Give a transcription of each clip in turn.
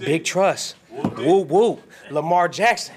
Big trust. Woo woo. Lamar Jackson.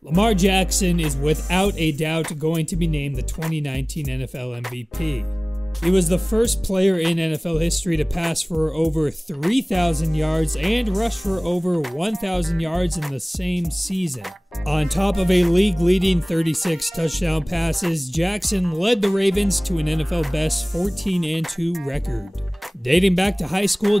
Lamar Jackson is without a doubt going to be named the 2019 NFL MVP. He was the first player in NFL history to pass for over 3,000 yards and rush for over 1,000 yards in the same season. On top of a league leading 36 touchdown passes, Jackson led the Ravens to an NFL best 14 2 record. Dating back to high school,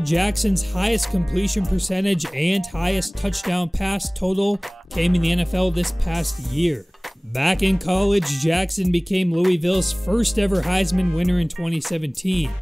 Jackson's highest completion percentage and highest touchdown pass total came in the NFL this past year. Back in college, Jackson became Louisville's first ever Heisman winner in 2017.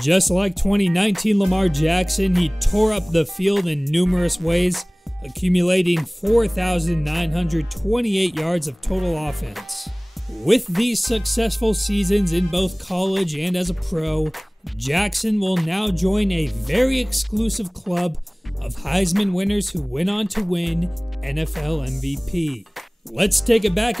Just like 2019 Lamar Jackson, he tore up the field in numerous ways, accumulating 4,928 yards of total offense. With these successful seasons in both college and as a pro, Jackson will now join a very exclusive club of Heisman winners who went on to win NFL MVP. Let's take it back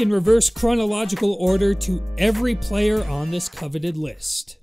in reverse chronological order to every player on this coveted list.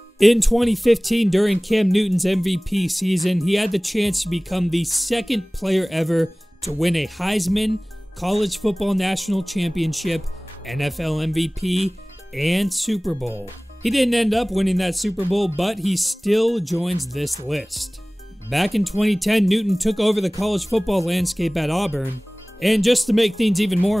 In 2015, during Cam Newton's MVP season, he had the chance to become the second player ever to win a Heisman, College Football National Championship, NFL MVP, and Super Bowl. He didn't end up winning that Super Bowl, but he still joins this list. Back in 2010, Newton took over the college football landscape at Auburn. And just to make things even more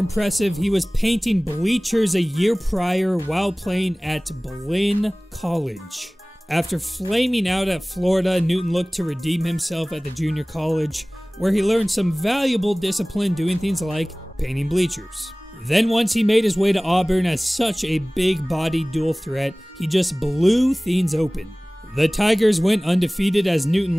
impressive, he was painting bleachers a year prior while playing at Blinn College. After flaming out at Florida, Newton looked to redeem himself at the junior college, where he learned some valuable discipline doing things like painting bleachers. Then, once he made his way to Auburn as such a big body dual threat, he just blew things open. The Tigers went undefeated as Newton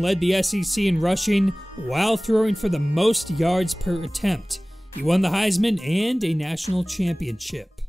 led the SEC in rushing while throwing for the most yards per attempt. He won the Heisman and a national championship.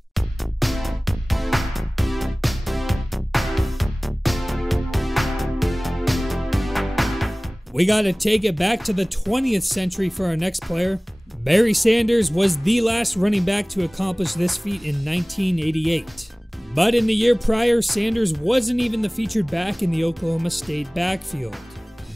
We got to take it back to the 20th century for our next player. Barry Sanders was the last running back to accomplish this feat in 1988. But in the year prior, Sanders wasn't even the featured back in the Oklahoma State backfield.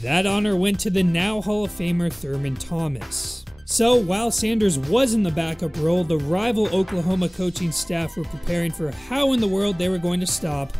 That honor went to the now Hall of Famer Thurman Thomas. So while Sanders was in the backup role, the rival Oklahoma coaching staff were preparing for how in the world they were going to stop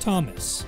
Thomas.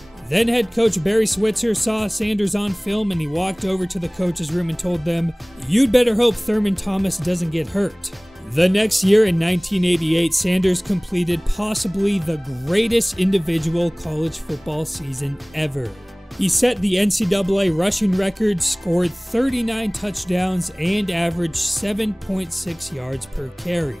Then head coach Barry Switzer saw Sanders on film and he walked over to the coach's room and told them, You'd better hope Thurman Thomas doesn't get hurt. The next year in 1988, Sanders completed possibly the greatest individual college football season ever. He set the NCAA rushing record, scored 39 touchdowns, and averaged 7.6 yards per carry.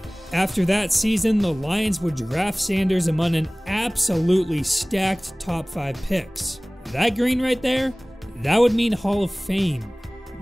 After that season, the Lions would draft Sanders among an absolutely stacked top 5 picks. That green right there, that would mean Hall of Fame.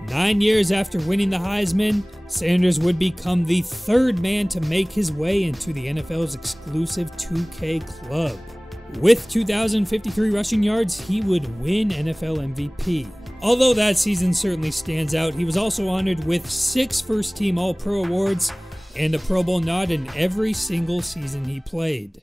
Nine years after winning the Heisman, Sanders would become the third man to make his way into the NFL's exclusive 2K club. With 2,053 rushing yards, he would win NFL MVP. Although that season certainly stands out, he was also honored with six first team All Pro awards and a Pro Bowl nod in every single season he played.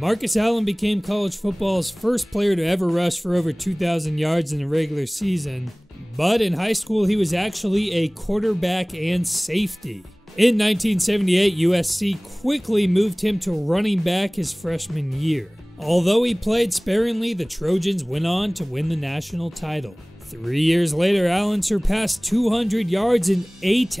Marcus Allen became college football's first player to ever rush for over 2,000 yards in a regular season, but in high school he was actually a quarterback and safety. In 1978, USC quickly moved him to running back his freshman year. Although he played sparingly, the Trojans went on to win the national title. Three years later, Allen surpassed 200 yards in 8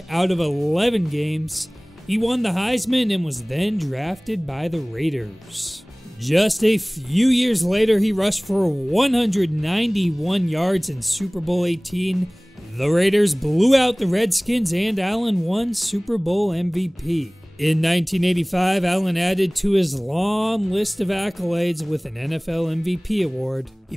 out of 11 games. He won the Heisman and was then drafted by the Raiders. Just a few years later, he rushed for 191 yards in Super Bowl 18. The Raiders blew out the Redskins and Allen won Super Bowl MVP. In 1985, Allen added to his long list of accolades with an NFL MVP award. He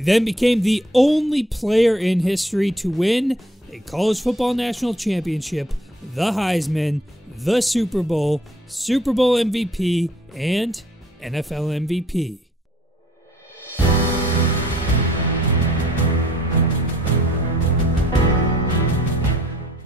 then became the only player in history to win a college football national championship, the Heisman, the Super Bowl, Super Bowl MVP, and NFL MVP.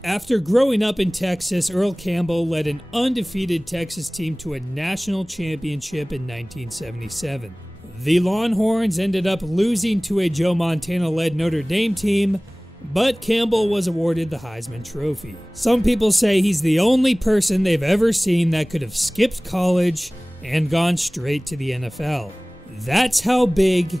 After growing up in Texas, Earl Campbell led an undefeated Texas team to a national championship in 1977. The Longhorns ended up losing to a Joe Montana led Notre Dame team, but Campbell was awarded the Heisman Trophy. Some people say he's the only person they've ever seen that could have skipped college and gone straight to the NFL. That's how big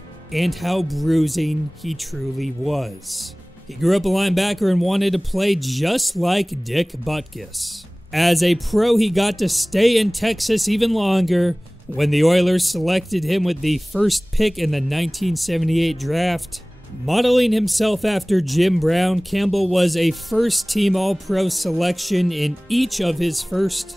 and how bruising he truly was. He grew up a linebacker and wanted to play just like Dick Butkus. As a pro, he got to stay in Texas even longer when the Oilers selected him with the first pick in the 1978 draft. Modeling himself after Jim Brown, Campbell was a first team All Pro selection in each of his first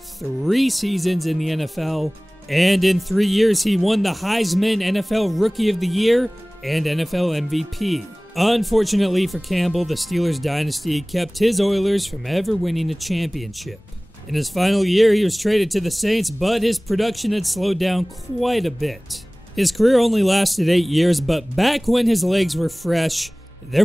three seasons in the NFL. And in three years, he won the Heisman NFL Rookie of the Year and NFL MVP. Unfortunately for Campbell, the Steelers dynasty kept his Oilers from ever winning a championship. In his final year, he was traded to the Saints, but his production had slowed down quite a bit. His career only lasted eight years, but back when his legs were fresh, there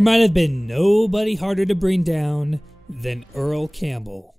might have been nobody harder to bring down than Earl Campbell.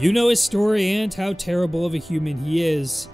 You know his story and how terrible of a human he is.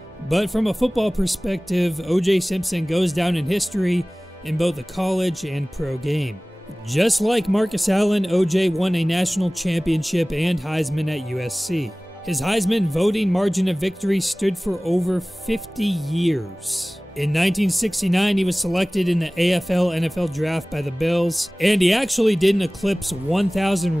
But from a football perspective, OJ Simpson goes down in history in both the college and pro game. Just like Marcus Allen, OJ won a national championship and Heisman at USC. His Heisman voting margin of victory stood for over 50 years. In 1969, he was selected in the AFL NFL draft by the Bills, and he actually didn't eclipse 1,000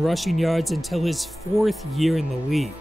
rushing yards until his fourth year in the league.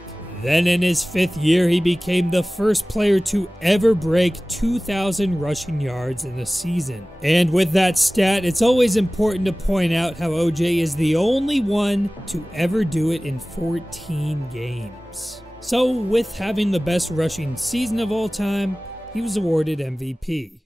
Then, in his fifth year, he became the first player to ever break 2,000 rushing yards in a season. And with that stat, it's always important to point out how OJ is the only one to ever do it in 14 games. So, with having the best rushing season of all time, he was awarded MVP.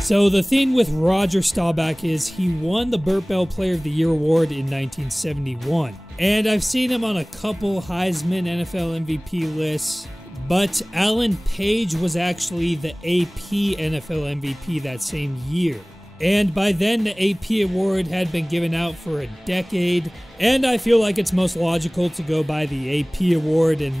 So the thing with Roger Staubach is he won the Bert Bell Player of the Year award in 1971. And I've seen him on a couple Heisman NFL MVP lists, but Alan Page was actually the AP NFL MVP that same year. And by then, the AP award had been given out for a decade, and I feel like it's most logical to go by the AP award and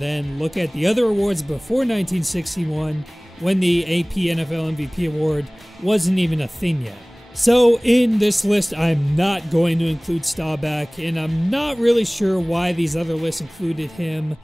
then look at the other awards before 1961 when the AP NFL MVP award wasn't even a thing yet. So, in this list, I'm not going to include Staubach, and I'm not really sure why these other lists included him,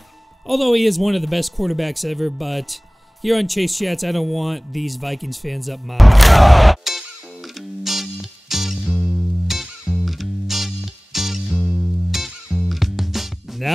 although he is one of the best quarterbacks ever. But here on Chase Chats, I don't want these Vikings fans up my.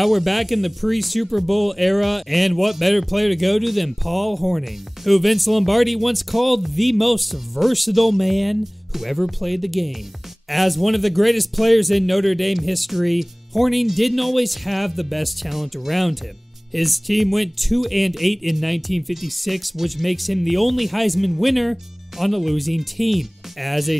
Now we're back in the pre Super Bowl era, and what better player to go to than Paul Hornung, who Vince Lombardi once called the most versatile man who ever played the game. As one of the greatest players in Notre Dame history, Hornung didn't always have the best talent around him. His team went 2 and 8 in 1956, which makes him the only Heisman winner on a losing team. As a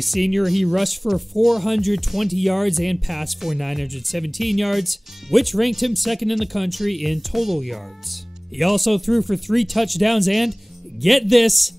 senior, he rushed for 420 yards and passed for 917 yards, which ranked him second in the country in total yards. He also threw for three touchdowns and, get this,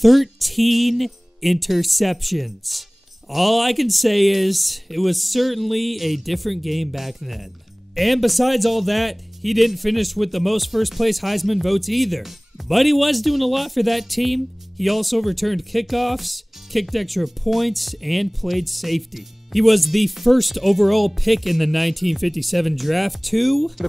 13 interceptions. All I can say is, it was certainly a different game back then. And besides all that, he didn't finish with the most first place Heisman votes either. But he was doing a lot for that team. He also returned kickoffs, kicked extra points, and played safety. He was the first overall pick in the 1957 draft to The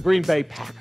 Green Bay Packers.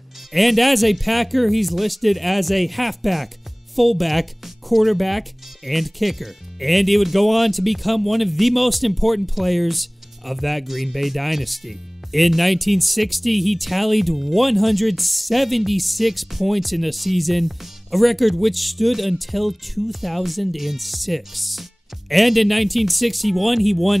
And as a Packer, he's listed as a halfback, fullback, quarterback, and kicker. And he would go on to become one of the most important players of that Green Bay dynasty. In 1960, he tallied 176 points in a season, a record which stood until 2006. And in 1961, he won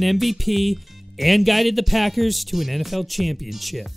MVP and guided the Packers to an NFL championship.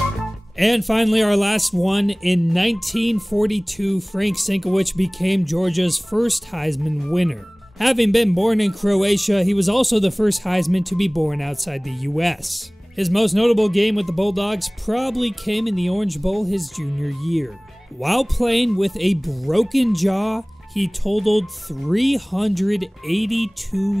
And finally, our last one in 1942, Frank Sinkwich became Georgia's first Heisman winner. Having been born in Croatia, he was also the first Heisman to be born outside the U.S. His most notable game with the Bulldogs probably came in the Orange Bowl his junior year. While playing with a broken jaw, he totaled 382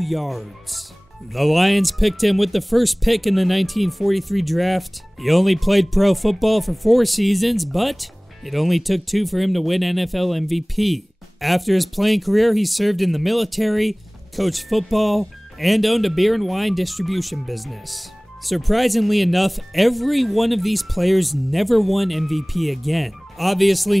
yards. The Lions picked him with the first pick in the 1943 draft. He only played pro football for four seasons, but it only took two for him to win NFL MVP. After his playing career, he served in the military, coached football, and owned a beer and wine distribution business. Surprisingly enough, every one of these players never won MVP again. Obviously,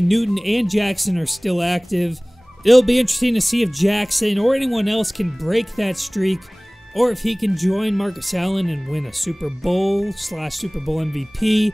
Newton and Jackson are still active. It'll be interesting to see if Jackson or anyone else can break that streak or if he can join Marcus Allen and win a Super Bowl slash Super Bowl MVP.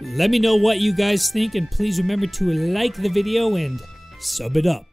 Let me know what you guys think, and please remember to like the video and sub it up.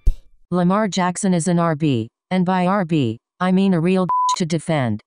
Lamar Jackson is an RB, and by RB, I mean a real to defend.